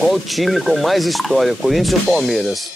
Qual o time com mais história, Corinthians ou Palmeiras?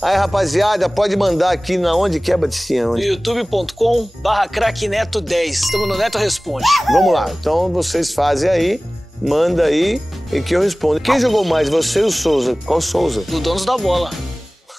Aí, rapaziada, pode mandar aqui na onde que Batistinha? No Onde? youtube.com barra crackneto10. Estamos no Neto Responde. Vamos lá, então vocês fazem aí, manda aí e que eu respondo. Quem jogou mais, você ou o Souza? Qual Souza? Do Donos da Bola.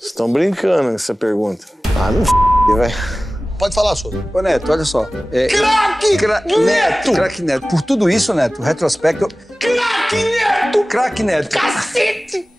Estão brincando com essa pergunta. Ah, não f***, velho. Pode falar, Souza. Ô, Neto, olha só. É, Craque Cra Neto! Craque Neto. Por tudo isso, Neto, retrospecto. Craque Neto! Craque Neto. Cacete!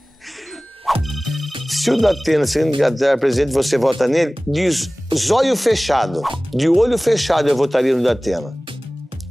Se o Datena se candidatar a presidente, você vota nele, diz zóio fechado. De olho fechado eu votaria no Datena.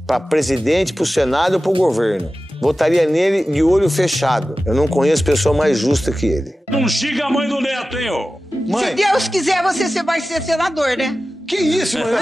Para presidente, para o Senado ou para o governo. Votaria nele de olho fechado. Eu não conheço pessoa mais justa que ele. Não xinga a mãe do neto, hein, ô? Se Mãe, Deus quiser, você vai ser senador, né? Que isso, mãe?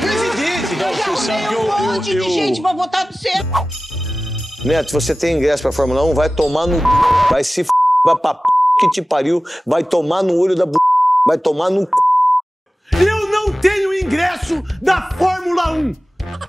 Presidente! Eu já sabe arrumei que eu- um eu- monte eu- de gente pra votar no você. Neto, você tem ingresso pra Fórmula 1, vai tomar no vai se f... vai pra p... que te pariu, vai tomar no olho da b... vai tomar no c... Eu não tenho ingresso da Fórmula 1.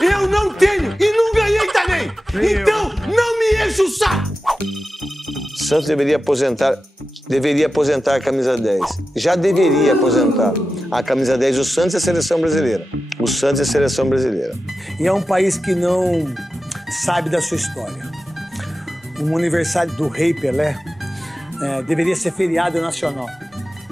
Eu não tenho e não ganhei também. Então não me enche o saco. Santos deveria aposentar, deveria aposentar a camisa 10. Já deveria aposentar a camisa 10 do Santos e a seleção brasileira. O Santos e a seleção brasileira. E é um país que não sabe da sua história. Um aniversário do rei Pelé eh, deveria ser feriado nacional.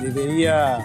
Deveria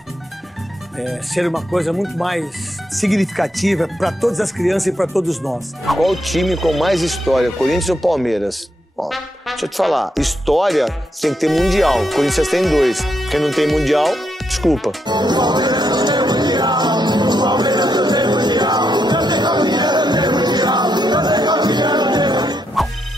eh, ser uma coisa muito mais significativa para todas as crianças e para todos nós. Qual o time com mais história, Corinthians ou Palmeiras? Deixa eu te falar, história tem que ter mundial. Corinthians tem dois. Quem não tem mundial, desculpa.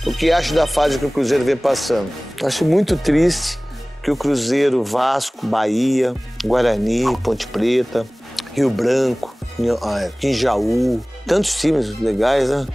O que acho da fase que o Cruzeiro vem passando? Acho muito triste que o Cruzeiro, Vasco, Bahia, Guarani, Ponte Preta, Rio Branco, ah, Quinjaú, tantos times legais, né?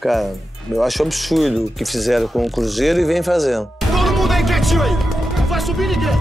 Cara, eu acho absurdo o que fizeram com o Cruzeiro e vem fazendo. Todo mundo aí quietinho aí. Não vai subir ninguém.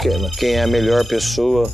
Quem, quem é a melhor pessoa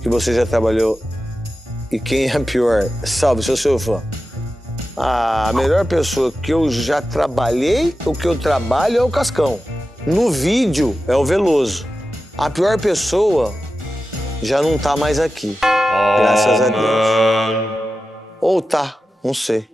que você já trabalhou e quem é a pior? Salve, sou seu fã. A melhor pessoa que eu já trabalhei, o que eu trabalho é o Cascão. No vídeo é o Veloso. A pior pessoa já não tá mais aqui. graças a Deus. Ou tá, não sei.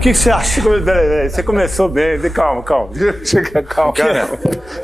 O que, que você acha? Peraí, peraí. Você começou bem. Calma, calma. Chega, calma.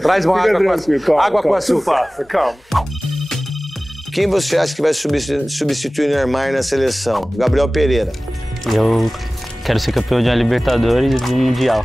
Traz uma Fica água com açúcar. calma, Água com calma. açúcar. Passa, calma. Quem você acha que vai substitu- substituir o Neymar na seleção? Gabriel Pereira. Eu quero ser campeão de uma Libertadores e um Mundial.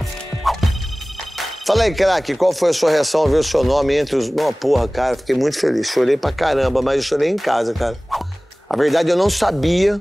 Fala aí, craque, qual foi a sua reação ao ver o seu nome entre os. Não, porra, cara, fiquei muito feliz. Chorei pra caramba, mas eu chorei em casa, cara. A verdade, eu não sabia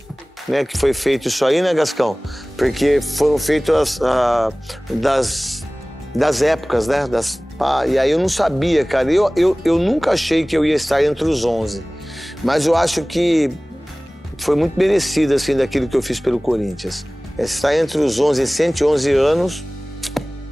né, que foi feito isso aí, né, Gascão? Porque foram feitas das, das épocas, né? Das, e aí eu não sabia, cara. Eu, eu, eu nunca achei que eu ia estar entre os 11. Mas eu acho que foi muito merecido, assim, daquilo que eu fiz pelo Corinthians. Estar entre os 11 e 111 anos,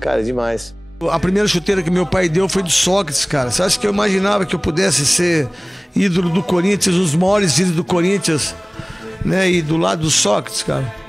cara, é demais. A primeira chuteira que meu pai deu foi do Sócrates, cara. Você acha que eu imaginava que eu pudesse ser ídolo do Corinthians, os maiores ídolos do Corinthians, né? E do lado do Sócrates, cara.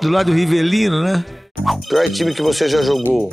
Do lado do Rivelino, né? Pior time que você já jogou?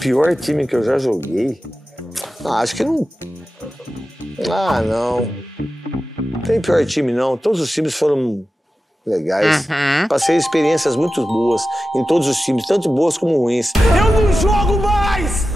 Pior time que eu já joguei? Ah, acho que não. Ah, não. Tem pior time, não. Todos os times foram legais. Passei experiências muito boas em todos os times, tanto boas como ruins. Eu não jogo mais!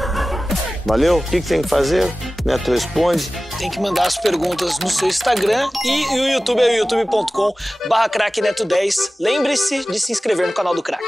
Valeu? O que, que tem que fazer? Neto responde. Tem que mandar as perguntas no seu Instagram e o YouTube é youtube.com barra crackneto10. Lembre-se de se inscrever no canal do Crack.